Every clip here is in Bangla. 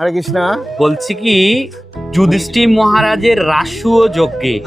হরে কৃষ্ণ। বলছি কি যুধিষ্ঠির মহারাজের রাসু ও যজ্ঞে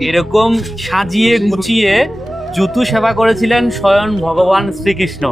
এরকম সাজিয়ে গুছিয়ে জুতু সেবা করেছিলেন স্বয়ং ভগবান শ্রীকৃষ্ণ।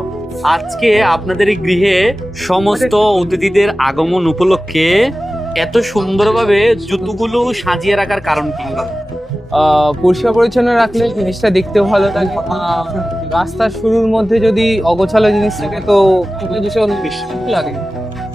আজকে আপনাদের এই গৃহে সমস্ত অতিথিদের আগমন উপলক্ষে এত সুন্দরভাবে জুতুগুলো সাজিয়ে রাখার কারণ কি? আহ, পরিষ্কার পরিচ্ছন্ন রাখলে জিনিসটা দেখতেও ভালো লাগে। আহ, রাস্তার শুরুর মধ্যে যদি অগোছালো জিনিস থাকে তো ভীষণ লাগে।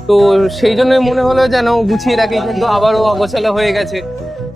তো সেই জন্যই মনে হলো যেন গুছিয়ে রাখি, কিন্তু আবারও অগোছালো হয়ে গেছে।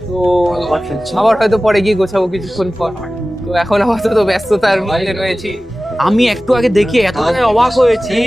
তো আবার হয়তো পরে গিয়ে গোছাবো কিছুক্ষণ পর। তো এখন আপাতত ব্যস্ততার মধ্যে রয়েছি। আমি একটু আগে দেখি, এতটাই অবাক হয়েছি,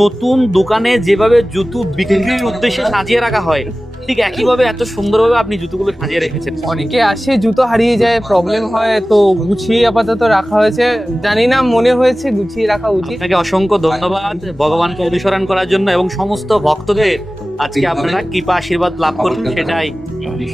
নতুন দোকানে যেভাবে জুতো বিক্রির উদ্দেশ্যে সাজিয়ে রাখা হয়। ঠিক একইভাবে এত সুন্দরভাবে আপনি জুতোগুলো সাজিয়ে রেখেছেন। অনেকে আসে জুতো হারিয়ে যায় প্রবলেম হয় তো গুছিয়ে আপাতত রাখা হয়েছে। জানি না মনে হয়েছে গুছিয়ে রাখা উচিত। আপনাকে অসংখ্য ধন্যবাদ ভগবানকে অনুসরণ করার জন্য এবং সমস্ত ভক্তদের আজকে আপনারা কৃপা আশীর্বাদ লাভ করুন সেটাই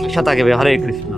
আশা থাকবে হরে কৃষ্ণ।